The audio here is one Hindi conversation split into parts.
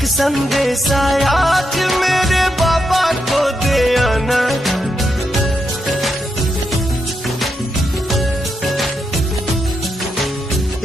एक संदेश आया कि मेरे बाबा को दे आना।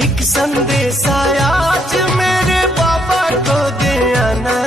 एक संदेश आया कि मेरे बाबा को दे आना।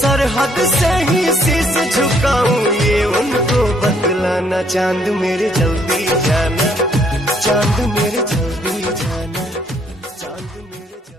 सरहद से ही शीस झुकाऊ, ये उनको बतलाना। चाँद मेरे जल्दी जाना, चाँद मेरे जल्दी जाना, चाँद मेरे जल्दी